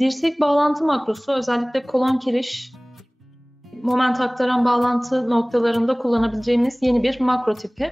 dirsek bağlantı makrosu özellikle kolon kiriş, moment aktaran bağlantı noktalarında kullanabileceğimiz yeni bir makro tipi.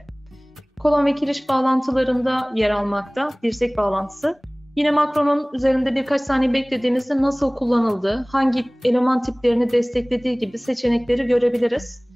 Kolon ve kiriş bağlantılarında yer almakta dirsek bağlantısı. Yine makronun üzerinde birkaç saniye beklediğimizde nasıl kullanıldığı, hangi eleman tiplerini desteklediği gibi seçenekleri görebiliriz.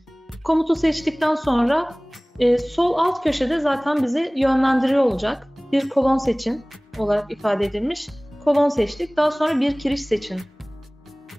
Komutu seçtikten sonra e, sol alt köşede zaten bizi yönlendiriyor olacak. Bir kolon seçin olarak ifade edilmiş. Kolon seçtik. Daha sonra bir kiriş seçin.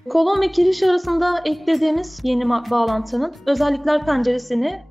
Kolon ve kiriş arasında eklediğimiz yeni bağlantının özellikler penceresini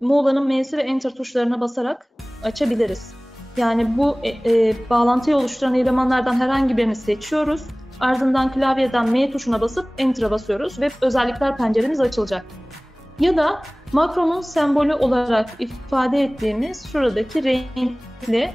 Muğla'nın M'si ve Enter tuşlarına basarak açabiliriz. Yani bu e, e, bağlantıyı oluşturan elemanlardan herhangi birini seçiyoruz. Ardından klavyeden M tuşuna basıp Enter'a basıyoruz ve özellikler penceremiz açılacak. Ya da makronun sembolü olarak ifade ettiğimiz şuradaki renkli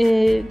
e,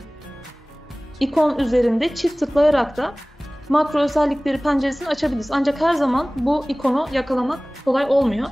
ikon üzerinde çift tıklayarak da makro özellikleri penceresini açabiliriz. Ancak her zaman bu ikonu yakalamak kolay olmuyor.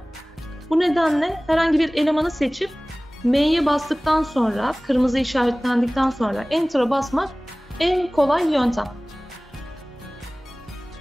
Bu nedenle herhangi bir elemanı seçip M'ye bastıktan sonra, kırmızı işaretlendikten sonra Enter'a basmak en kolay yöntem.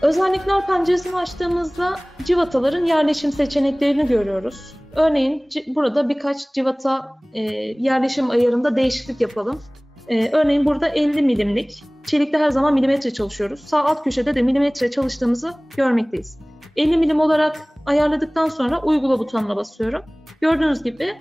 Özellikler penceresini açtığımızda civataların yerleşim seçeneklerini görüyoruz. Örneğin burada birkaç civata e, yerleşim ayarında değişiklik yapalım. E, örneğin burada 50 milimlik, çelikte her zaman milimetre çalışıyoruz. Sağ alt köşede de milimetre çalıştığımızı görmekteyiz. 50 milim olarak ayarladıktan sonra uygula butonuna basıyorum. Gördüğünüz gibi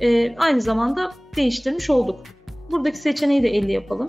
e, aynı zamanda değiştirmiş olduk. Buradaki seçeneği de 50 yapalım.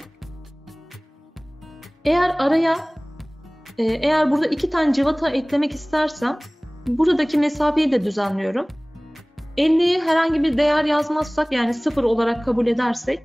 Eğer araya e, eğer burada iki tane civata eklemek istersem buradaki mesafeyi de düzenliyorum. 50'ye herhangi bir değer yazmazsak yani sıfır olarak kabul edersek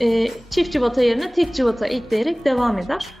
e, çift civata yerine tek civata ekleyerek devam eder.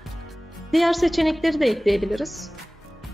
Diğer seçenekleri de ekleyebiliriz.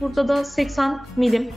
Burada da 80 milim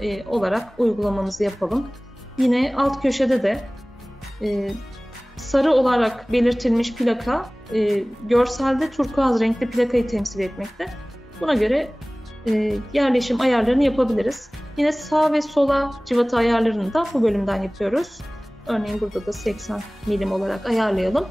e, olarak uygulamamızı yapalım. Yine alt köşede de e, sarı olarak belirtilmiş plaka e, görselde turkuaz renkli plakayı temsil etmekte. Buna göre e, yerleşim ayarlarını yapabiliriz. Yine sağ ve sola civata ayarlarını da bu bölümden yapıyoruz. Örneğin burada da 80 milim olarak ayarlayalım.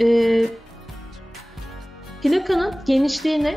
E, plakanın genişliğini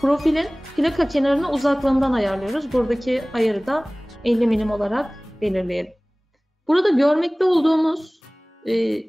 profilin plaka kenarına uzaklığından ayarlıyoruz. Buradaki ayarı da 50 milim olarak belirleyelim. Burada görmekte olduğumuz e,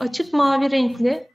açık mavi renkli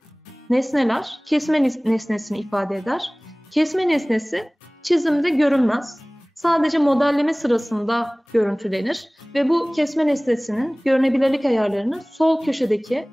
nesneler kesme nesnesini ifade eder. Kesme nesnesi çizimde görünmez. Sadece modelleme sırasında görüntülenir ve bu kesme nesnesinin görünebilirlik ayarlarını sol köşedeki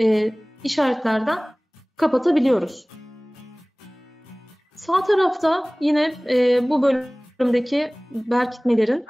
e, işaretlerden kapatabiliyoruz. Sağ tarafta yine e, bu bölümdeki berkitmelerin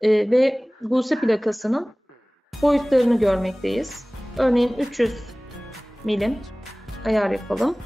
e, ve Guse plakasının boyutlarını görmekteyiz. Örneğin 300 milim ayar yapalım.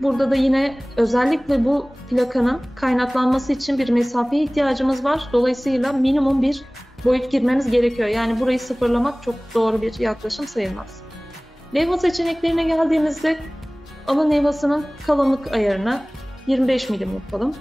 Burada da yine özellikle bu plakanın kaynaklanması için bir mesafeye ihtiyacımız var. Dolayısıyla minimum bir boyut girmemiz gerekiyor. Yani burayı sıfırlamak çok doğru bir yaklaşım sayılmaz. Levha seçeneklerine geldiğimizde alın levhasının kalınlık ayarını 25 milim yapalım.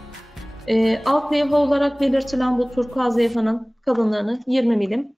E, alt levha olarak belirtilen bu turkuaz levhanın kalınlığını 20 milim.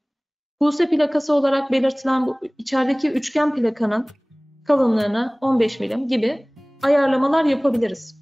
Buse plakası olarak belirtilen bu içerideki üçgen plakanın kalınlığını 15 milim gibi ayarlamalar yapabiliriz.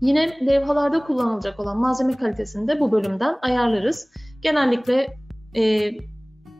Yine levhalarda kullanılacak olan malzeme kalitesini de bu bölümden ayarlarız. Genellikle e,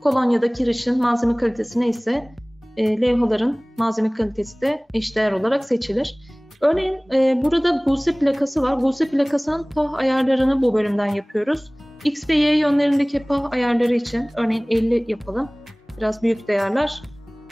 kolonyada kirişin malzeme kalitesi neyse e, levhaların malzeme kalitesi de eşdeğer olarak seçilir. Örneğin e, burada Buse plakası var. Buse plakasının PAH ayarlarını bu bölümden yapıyoruz. X ve Y yönlerindeki PAH ayarları için örneğin 50 yapalım. Biraz büyük değerler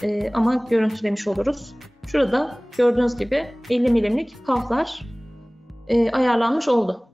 e, ama görüntülemiş oluruz. Şurada gördüğünüz gibi 50 milimlik PAH'lar e, ayarlanmış oldu.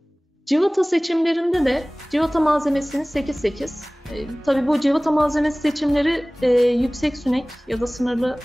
Civata seçimlerinde de civata malzemesini 8-8. E, tabii bu civata malzemesi seçimleri e, yüksek sünek ya da sınırlı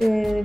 e,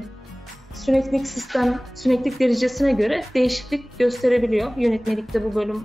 süneklik sistem, süneklik derecesine göre değişiklik gösterebiliyor. Yönetmelikte bu bölüm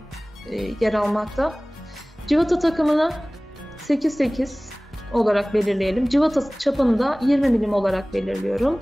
e, yer almakta. Civata takımını 8-8 olarak belirleyelim. Civata çapını da 20 milim olarak belirliyorum.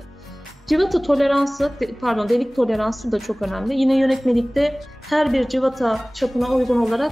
Civata toleransı, pardon delik toleransı da çok önemli. Yine yönetmelikte her bir civata çapına uygun olarak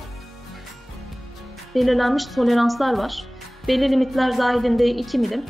belirlenmiş toleranslar var. Belli limitler dahilinde 2 milim,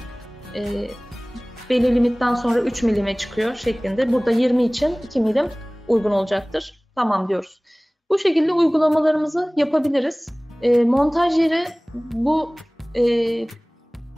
belli limitten sonra 3 milime çıkıyor şeklinde. Burada 20 için 2 milim uygun olacaktır. Tamam diyoruz. Bu şekilde uygulamalarımızı yapabiliriz. E, montaj yeri bu e,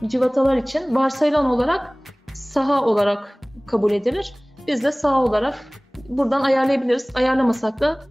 civatalar için varsayılan olarak saha olarak kabul edilir. Biz de sağ olarak buradan ayarlayabiliriz. Ayarlamasak da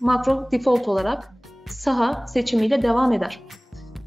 makro default olarak saha seçimiyle devam eder.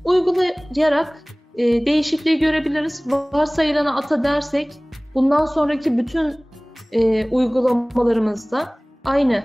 Uygulayarak e, değişikliği görebiliriz. Varsayılana ata dersek bundan sonraki bütün e, uygulamalarımızda aynı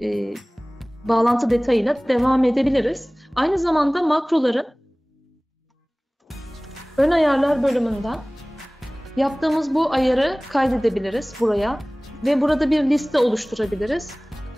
e, bağlantı detayıyla devam edebiliriz. Aynı zamanda makroların ön ayarlar bölümünden yaptığımız bu ayarı kaydedebiliriz buraya ve burada bir liste oluşturabiliriz.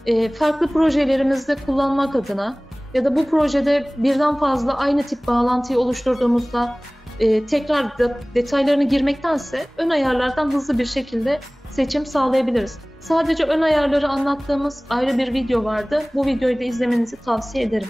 E, farklı projelerimizde kullanmak adına ya da bu projede birden fazla aynı tip bağlantıyı oluşturduğumuzda e, tekrar de, detaylarını girmektense ön ayarlardan hızlı bir şekilde seçim sağlayabiliriz. Sadece ön ayarları anlattığımız ayrı bir video vardı. Bu videoyu da izlemenizi tavsiye ederim.